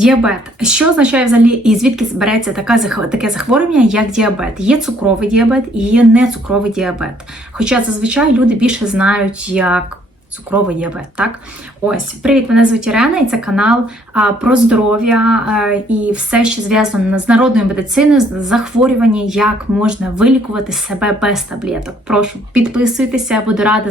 Діабет. Що означає взагалі і звідки збереться така таке захворювання, як діабет? Є цукровий діабет і є нецукровий діабет. Хоча зазвичай люди більше знають як цукровий діабет. Так, ось привіт, мене звуть Ірена, і це канал а, про здоров'я і все, що зв'язано з народною медициною, з захворювання, як можна вилікувати себе без таблеток. Прошу підписуйтеся, буду рада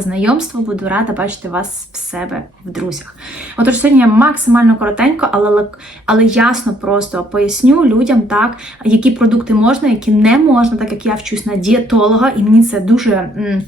знайомству, буду рада бачити вас в себе в друзях. Отож, сьогодні я максимально коротенько, але, але ясно просто поясню людям, так, які продукти можна, які не можна, так як я вчусь на дієтолога, і мені це дуже. м,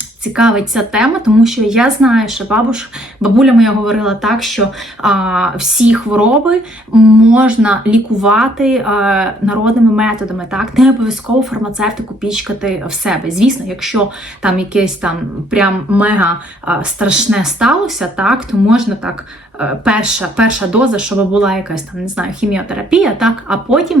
Цікавить ця тема, тому що я знаю, що бабуш, бабуля моя говорила так, що а, всі хвороби можна лікувати а, народними методами, так не обов'язково фармацевтику пічкати в себе. Звісно, якщо там якесь там прям мега а, страшне сталося, так то можна так. е, Перша, перша доза, щоб була якась там, не знаю, хіміотерапія, так, а потім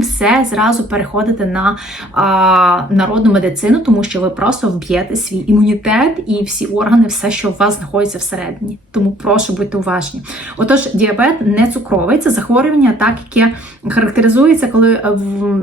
все зразу переходити на а, народну медицину, тому що ви просто вб'єте свій імунітет і всі органи, все, що у вас знаходиться всередині. Тому прошу бути уважні. Отож, діабет не цукровий, це захворювання, так яке характеризується, коли е,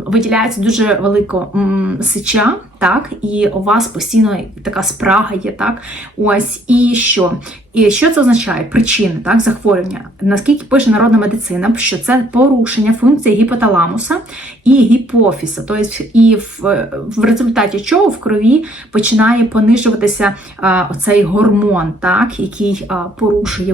виділяється дуже велико м, сеча, так, і у вас постійно така спрага є, так. Ось і що? І що це означає? Причини так, захворювання. Наскільки пише народна медицина, що це порушення функції гіпоталамуса і гіпофіза. Тобто, і в, в результаті чого в крові починає понижуватися а, оцей гормон, так, який а, порушує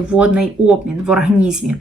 водний обмін в організмі.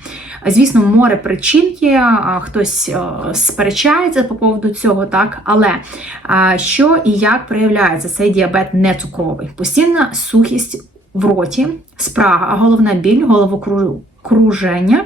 Звісно, море причин є, а, хтось а, сперечається по поводу цього, так, але а, що і як проявляється цей діабет не цукровий? Постійна сухість в роті, спрага, а головна біль, головокруження,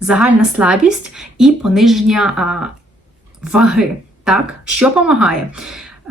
загальна слабість і пониження ваги. Так? Що допомагає?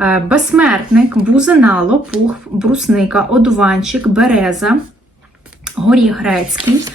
Е, Безсмертник, бузина, лопух, брусника, одуванчик, береза, горіх грецький.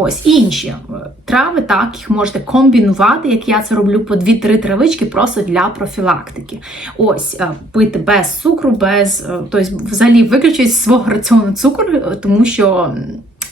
Ось інші е, трави, так, їх можете комбінувати, як я це роблю по 2-3 травички просто для профілактики. Ось е, пити без цукру, без е, тобто взагалі виключити з свого раціону цукор, тому що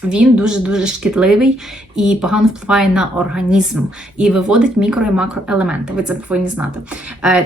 він дуже-дуже шкідливий і погано впливає на організм і виводить мікро і макроелементи. Ви це повинні знати.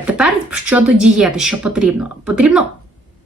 Тепер щодо дієти, що потрібно? Потрібно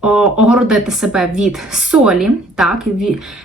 огородити себе від солі, так,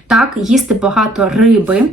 так, їсти багато риби,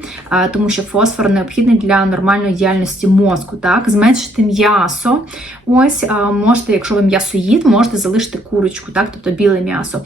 тому що фосфор необхідний для нормальної діяльності мозку, так, зменшити м'ясо. Ось, можете, якщо ви м'ясоїд, можете залишити курочку, так, тобто біле м'ясо.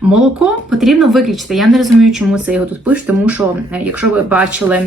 Молоко потрібно виключити. Я не розумію, чому це його тут пишуть, тому що е, якщо ви бачили.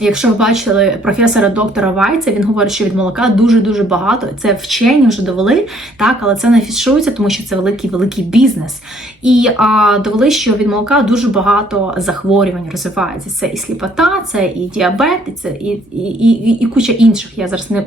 Якщо ви бачили професора доктора Вайца, він говорить, що від молока дуже-дуже багато. Це вчені вже довели, так, але це не афішується, тому що це великий великий бізнес. І а, довели, що від молока дуже багато захворювань розвивається. Це і сліпота, це і діабет, і це і, і, і, і куча інших. Я зараз не,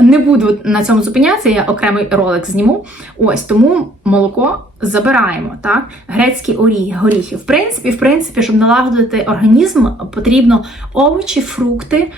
не буду на цьому зупинятися, я окремий ролик зніму. Ось тому молоко. Забираємо так грецькі орі, горіхи. В принципі, в принципі, щоб налагодити організм, потрібно овочі, фрукти,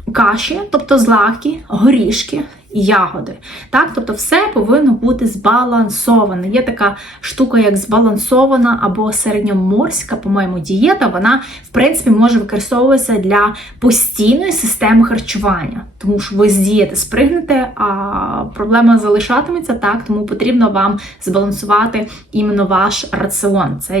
каші, тобто злаки, горішки. Ягоди, так, тобто все повинно бути збалансоване. Є така штука, як збалансована або середньоморська, по-моєму, дієта. Вона, в принципі, може використовуватися для постійної системи харчування, тому що ви з дієти спригнете, а проблема залишатиметься так, тому потрібно вам збалансувати іменно ваш раціон. Це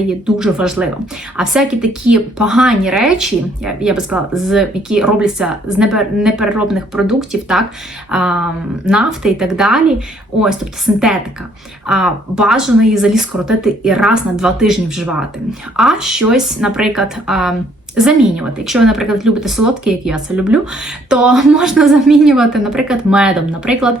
є дуже важливо. А всякі такі погані речі, я, я би сказала, з які робляться з непер- непереробних продуктів, так а, нафти і так далі. Ось, тобто синтетика. А бажано її заліз скоротити і раз на два тижні вживати. А щось, наприклад. А, Замінювати. Якщо ви, наприклад, любите солодке, як я це люблю, то можна замінювати, наприклад, медом, наприклад,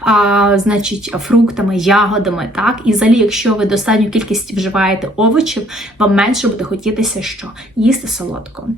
а, значить, фруктами, ягодами. Так? І взагалі, якщо ви достатню кількість вживаєте овочів, вам менше буде хотітися що їсти солодко.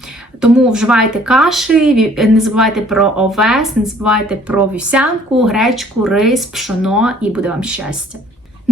Тому вживайте каші, не забувайте про овес, не забувайте про вівсянку, гречку, рис, пшоно, і буде вам щастя.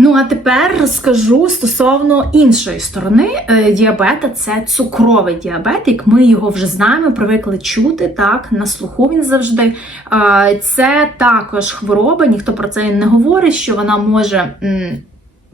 Ну а тепер розкажу стосовно іншої сторони е, діабета це цукровий діабет, як ми його вже знаємо, привикли чути так на слуху він завжди. Е, Це також хвороба, ніхто про це не говорить, що вона може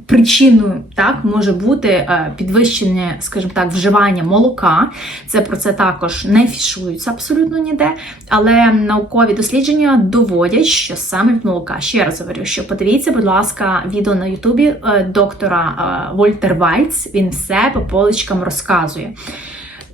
Причиною так може бути е, підвищене, скажімо так, вживання молока. Це про це також не фішується абсолютно ніде. Але наукові дослідження доводять, що саме від молока. Ще раз говорю, що подивіться, будь ласка, відео на Ютубі е, доктора е, Вольтер Вайц. Він все по поличкам розказує.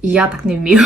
Я так не вмію.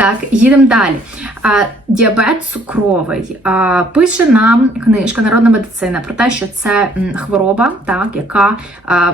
Так, їдемо далі. А, Діабет цукровий. А, Пише нам книжка Народна медицина про те, що це хвороба, так, яка а,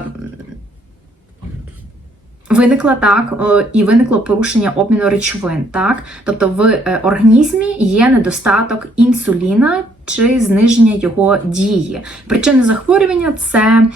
виникла так, і виникло порушення обміну речовин. Так? Тобто в е, організмі є недостаток інсуліна чи зниження його дії. Причина захворювання це.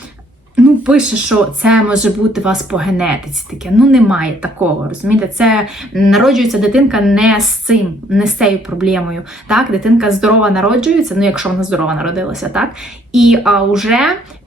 Ну, пише, що це може бути у вас по генетиці таке. Ну, немає такого. Розумієте, це народжується дитинка не з цим, не з цією проблемою. Так, дитинка здорова народжується, ну якщо вона здорова народилася, так. І а, вже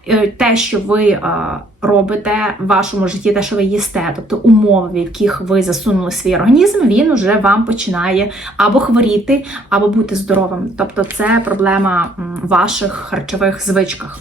е, те, що ви робите в вашому житті, те, що ви їсте, тобто умови, в яких ви засунули свій організм, він уже вам починає або хворіти, або бути здоровим. Тобто, це проблема м, ваших харчових звичках.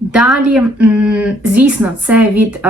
Далі, звісно, це від е,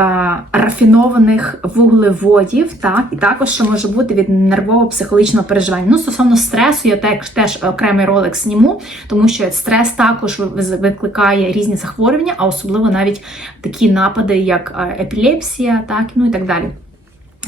рафінованих вуглеводів, так, і також що може бути від нервово-психологічного переживання. Ну, стосовно стресу, я теж, теж окремий ролик зніму, тому що стрес також викликає різні захворювання, а особливо навіть такі напади, як е, епілепсія, так, ну і так далі.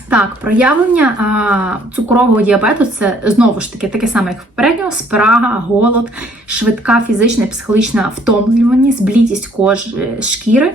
Так, проявлення а, цукрового діабету це знову ж таки таке саме, як в попереднього: спрага, голод, швидка фізична і психологічна втомлюваність, блідість кожи, шкіри.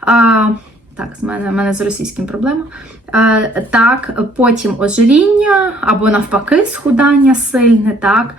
А, так, з мене, мене з російським проблема. А, так, потім ожиріння або навпаки схудання сильне, так,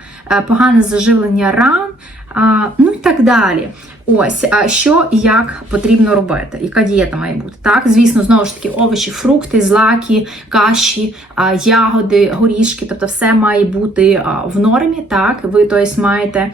погане заживлення ран, а, ну і так далі. Ось, а що і як потрібно робити, яка дієта має бути. Так, звісно, знову ж таки, овочі, фрукти, злаки, каші, ягоди, горішки, тобто все має бути в нормі. Так, ви тобто, маєте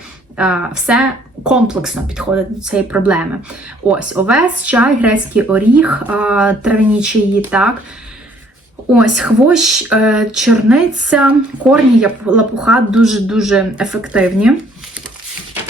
все комплексно підходити до цієї проблеми. Ось, овес, чай, грецький оріх, а, трав'яні чаї, так. Ось хвощ, е, черниця, корні лапуха дуже-дуже ефективні.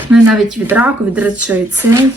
Ну і навіть від раку, від речей цей.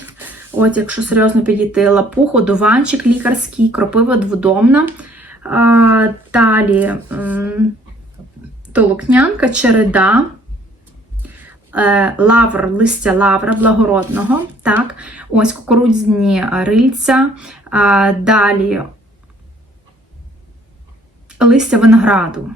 От, якщо серйозно підійти, лапух, одуванчик лікарський, кропива дводомна. А, далі толокнянка, череда, е, лавр, листя лавра благородного. Так, ось кукурудзні рильця. А, далі листя винограду.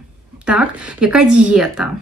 Так, яка дієта?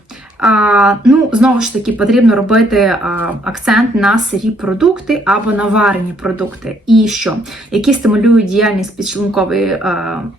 А, ну, знову ж таки, потрібно робити а, акцент на сирі продукти або на варені продукти. І що? Які стимулюють діяльність підшлункової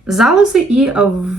залози і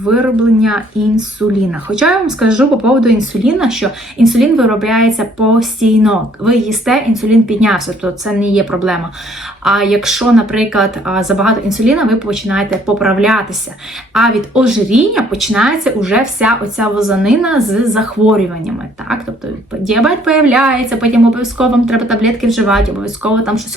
вироблення інсуліна. Хоча я вам скажу по поводу інсуліна, що інсулін виробляється постійно. Ви їсте, інсулін піднявся, то це не є проблема. А якщо, наприклад, забагато інсуліна, ви починаєте поправлятися. А від ожиріння починається уже вся оця возанина з захворюваннями. Так? Тобто діабет появляється, потім обов'язково треба таблетки вживати, обов'язково там щось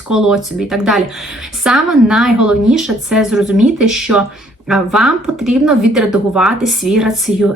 колоть собі і так далі. Саме найголовніше це зрозуміти, що вам потрібно відредагувати свій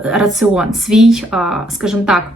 раціон, свій, скажімо так.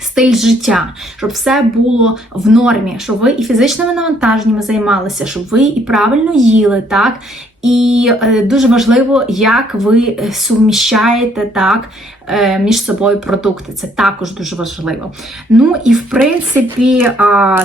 Стиль життя, щоб все було в нормі, щоб ви і фізичними навантаженнями займалися, щоб ви і правильно їли, так? І е, дуже важливо, як ви е, суміщаєте так е, між собою продукти. Це також дуже важливо. Ну і в принципі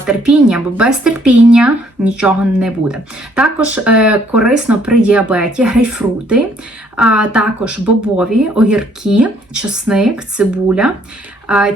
терпіння, бо без терпіння нічого не буде. Також корисно при діабеті грейпфрути, також бобові, огірки, чесник, цибуля.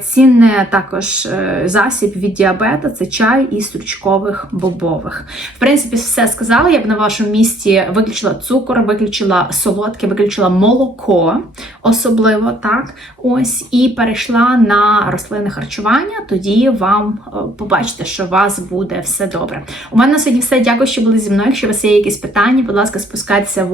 Цінне також е, засіб від діабета це чай із стручкових бобових. В принципі, все сказала. Я б на вашому місці виключила цукор, виключила солодке, виключила молоко, особливо так. Ось, і перейшла на рослинне харчування. Тоді вам е, побачите, що у вас буде все добре. У мене на сьогодні все. Дякую, що були зі мною. Якщо у вас є якісь питання, будь ласка, спускайтеся в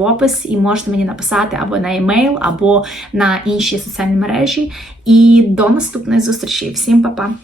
опис і можете мені написати або на емейл, або на інші соціальні мережі. І до наступної зустрічі. Всім па-па!